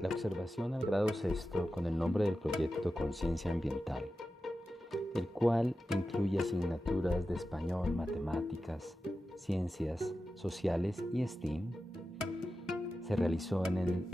La observación al grado sexto con el nombre del proyecto Conciencia Ambiental, el cual incluye asignaturas de español, matemáticas, ciencias sociales y STEAM, se realizó en el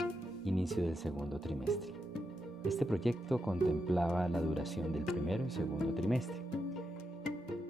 inicio del segundo trimestre. Este proyecto contemplaba la duración del primero y segundo trimestre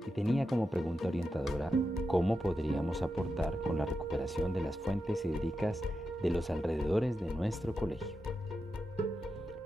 y tenía como pregunta orientadora cómo podríamos aportar con la recuperación de las fuentes hídricas de los alrededores de nuestro colegio.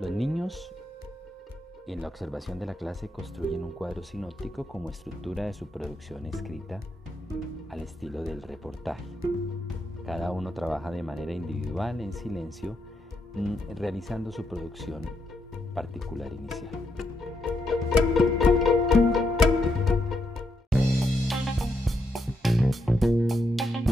Los niños en la observación de la clase construyen un cuadro sinóptico como estructura de su producción escrita al estilo del reportaje. Cada uno trabaja de manera individual, en silencio, mm, realizando su producción particular inicial.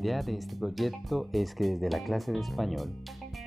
Idea de este proyecto es que desde la clase de español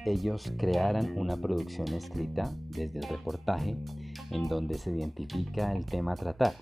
ellos crearan una producción escrita desde el reportaje en donde se identifica el tema a tratar,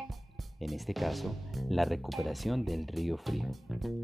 en este caso la recuperación del río Frío,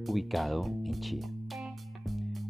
ubicado en Chía.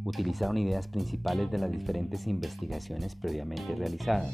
Utilizaron ideas principales de las diferentes investigaciones previamente realizadas,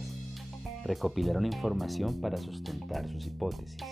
recopilaron información para sustentar sus hipótesis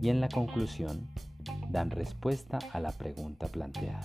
y en la conclusión dan respuesta a la pregunta planteada.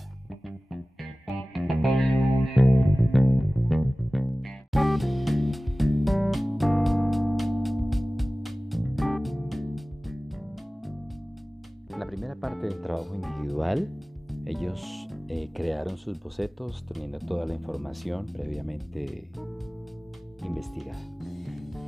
La primera parte del trabajo individual, ellos eh, crearon sus bocetos teniendo toda la información previamente investigada.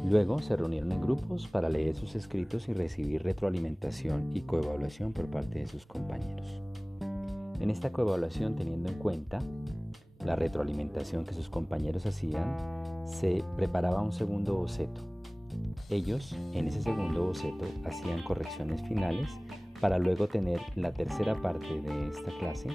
Luego se reunieron en grupos para leer sus escritos y recibir retroalimentación y coevaluación por parte de sus compañeros. En esta coevaluación, teniendo en cuenta la retroalimentación que sus compañeros hacían, se preparaba un segundo boceto. Ellos, en ese segundo boceto, hacían correcciones finales para luego tener la tercera parte de esta clase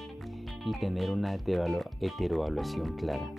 y tener una heteroevaluación clara,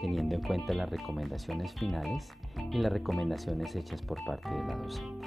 teniendo en cuenta las recomendaciones finales y las recomendaciones hechas por parte de la docente.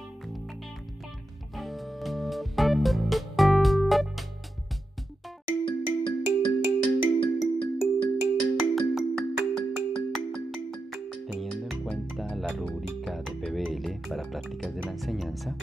Teniendo en cuenta la rúbrica de PBL para prácticas de la enseñanza,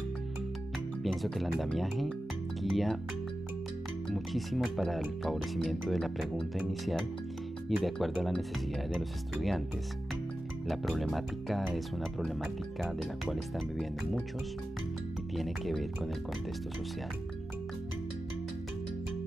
pienso que el andamiaje guía muchísimo para el favorecimiento de la pregunta inicial y de acuerdo a las necesidades de los estudiantes. La problemática es una problemática de la cual están viviendo muchos y tiene que ver con el contexto social.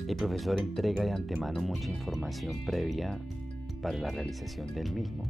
El profesor entrega de antemano mucha información previa para la realización del mismo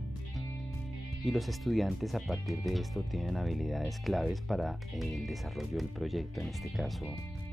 y los estudiantes a partir de esto tienen habilidades claves para el desarrollo del proyecto, en este caso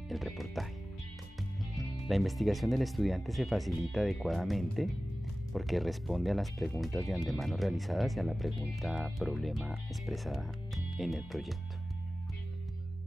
el reportaje. La investigación del estudiante se facilita adecuadamente porque responde a las preguntas de antemano realizadas y a la pregunta problema expresada en el proyecto.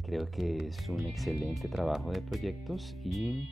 Creo que es un excelente trabajo de proyectos y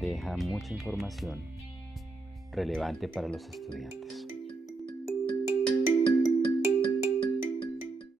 deja mucha información relevante para los estudiantes.